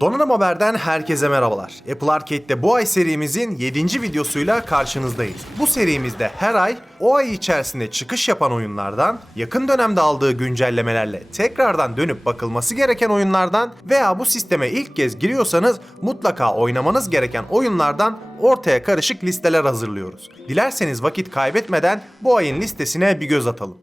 Donanım Haber'den herkese merhabalar. Apple Arcade'de bu ay serimizin 7. videosuyla karşınızdayız. Bu serimizde her ay o ay içerisinde çıkış yapan oyunlardan, yakın dönemde aldığı güncellemelerle tekrardan dönüp bakılması gereken oyunlardan veya bu sisteme ilk kez giriyorsanız mutlaka oynamanız gereken oyunlardan ortaya karışık listeler hazırlıyoruz. Dilerseniz vakit kaybetmeden bu ayın listesine bir göz atalım.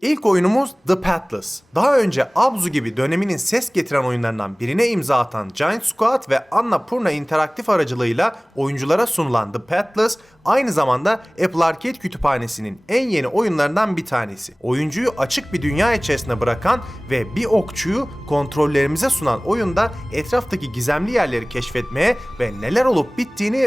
İlk oyunumuz The Pathless. Daha önce Abzu gibi döneminin ses getiren oyunlarından birine imza atan Giant Squad ve Annapurna interaktif aracılığıyla oyunculara sunulan The Pathless aynı zamanda Apple Arcade kütüphanesinin en yeni oyunlarından bir tanesi. Oyuncuyu açık bir dünya içerisine bırakan ve bir okçuyu kontrollerimize sunan oyunda etraftaki gizemli yerleri keşfetmeye ve neler olup bittiğini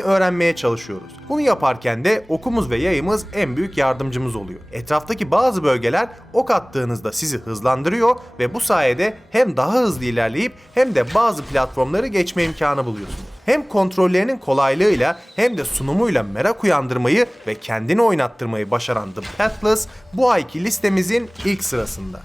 öğrenmeye çalışıyoruz. Bunu yaparken de okumuz ve yayımız en büyük yardımcımız oluyor. Etraftaki bazı bölgeler ok attığınızda sizi hızlandırıyor ve bu sayede hem daha hızlı ilerleyip hem de bazı platformları geçme imkanı buluyorsunuz. Hem kontrollerinin kolaylığıyla hem de sunumuyla merak uyandırmayı ve kendini oynattırmayı başaran The Pathless bu ayki listemizin ilk sırasında.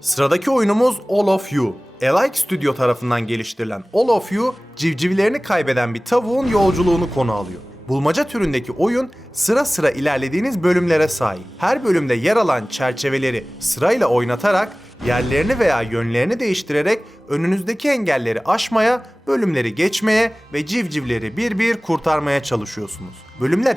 Sıradaki oyunumuz All of You. Elike Studio tarafından geliştirilen All of You, civcivlerini kaybeden bir tavuğun yolculuğunu konu alıyor. Bulmaca türündeki oyun sıra sıra ilerlediğiniz bölümlere sahip. Her bölümde yer alan çerçeveleri sırayla oynatarak yerlerini veya yönlerini değiştirerek önünüzdeki engelleri aşmaya, bölümleri geçmeye ve civcivleri bir bir kurtarmaya çalışıyorsunuz. Bölümler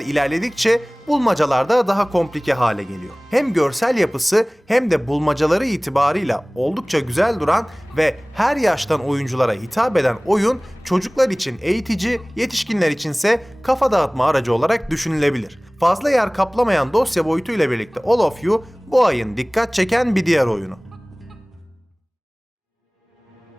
ilerledikçe bulmacalar da daha komplike hale geliyor. Hem görsel yapısı hem de bulmacaları itibarıyla oldukça güzel duran ve her yaştan oyunculara hitap eden oyun çocuklar için eğitici, yetişkinler içinse kafa dağıtma aracı olarak düşünülebilir. Fazla yer kaplamayan dosya boyutuyla birlikte All of You bu ayın dikkat çeken bir diğer oyunu.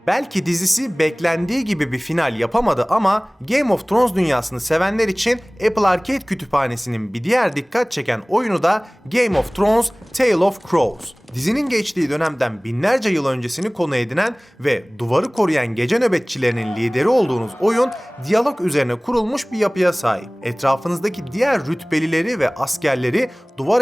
Belki dizisi beklendiği gibi bir final yapamadı ama Game of Thrones dünyasını sevenler için Apple Arcade kütüphanesinin bir diğer dikkat çeken oyunu da Game of Thrones Tale of Crows. Dizinin geçtiği dönemden binlerce yıl öncesini konu edinen ve duvarı koruyan gece nöbetçilerinin lideri olduğunuz oyun diyalog üzerine kurulmuş bir yapıya sahip. Etrafınızdaki diğer rütbelileri ve askerleri duvar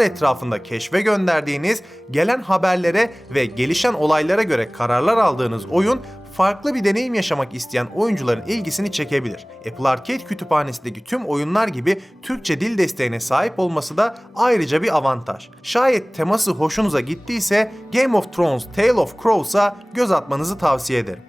etrafında keşfe gönderdiğiniz, gelen haberlere ve gelişen olaylara göre kararlar aldığınız oyun farklı bir deneyim yaşamak isteyen oyuncuların ilgisini çekebilir. Apple Arcade kütüphanesindeki tüm oyunlar gibi Türkçe dil desteğine sahip olması da ayrıca bir avantaj. Şayet teması hoşunuza gittiyse Game of Thrones Tale of Crows'a göz atmanızı tavsiye ederim.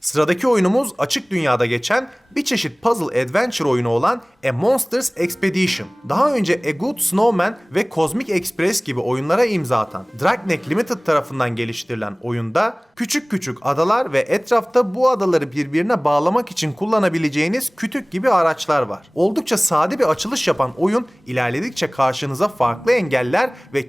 Sıradaki oyunumuz açık dünyada geçen bir çeşit puzzle adventure oyunu olan A Monsters Expedition. Daha önce A Good Snowman ve Cosmic Express gibi oyunlara imza atan Dragneck Limited tarafından geliştirilen oyunda küçük küçük adalar ve etrafta bu adaları birbirine bağlamak için kullanabileceğiniz kütük gibi araçlar var. Oldukça sade bir açılış yapan oyun ilerledikçe karşınıza farklı engeller ve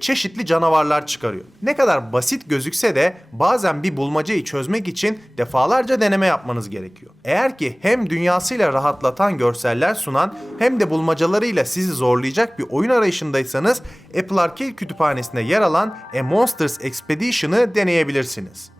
çeşitli canavarlar çıkarıyor. Ne kadar basit gözükse de bazen bir bulmacayı çözmek için defalarca deneme yapmanız gerekiyor. Eğer ki hem dünyasıyla rahatlatan görseller sunan hem de bulmacalarıyla sizi zorlayacak bir oyun arayışındaysanız Apple Arcade kütüphanesinde yer alan A Monsters Expedition'ı deneyebilirsiniz.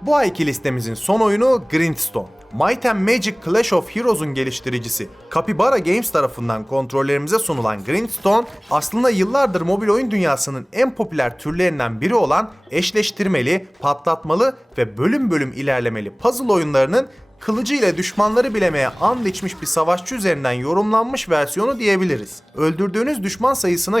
Bu ayki listemizin son oyunu Grindstone. Might and Magic Clash of Heroes'un geliştiricisi Capybara Games tarafından kontrollerimize sunulan Grindstone aslında yıllardır mobil oyun dünyasının en popüler türlerinden biri olan eşleştirmeli, patlatmalı ve bölüm bölüm ilerlemeli puzzle oyunlarının kılıcı ile düşmanları bilemeye and içmiş bir savaşçı üzerinden yorumlanmış versiyonu diyebiliriz. Öldürdüğünüz düşman sayısına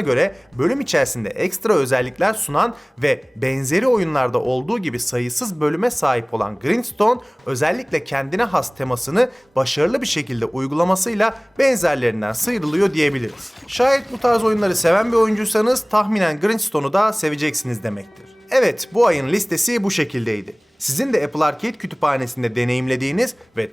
göre bölüm içerisinde ekstra özellikler sunan ve benzeri oyunlarda olduğu gibi sayısız bölüme sahip olan Grindstone özellikle kendine has temasını başarılı bir şekilde uygulamasıyla benzerlerinden sıyrılıyor diyebiliriz. Şayet bu tarz oyunları seven bir oyuncuysanız tahminen Grindstone'u da seveceksiniz demektir. Evet bu ayın listesi bu şekildeydi. Sizin de Apple Arcade kütüphanesinde deneyimlediğiniz ve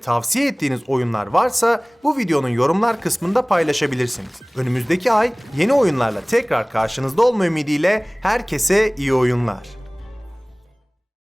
tavsiye ettiğiniz oyunlar varsa bu videonun yorumlar kısmında paylaşabilirsiniz. Önümüzdeki ay yeni oyunlarla tekrar karşınızda olma ümidiyle herkese iyi oyunlar.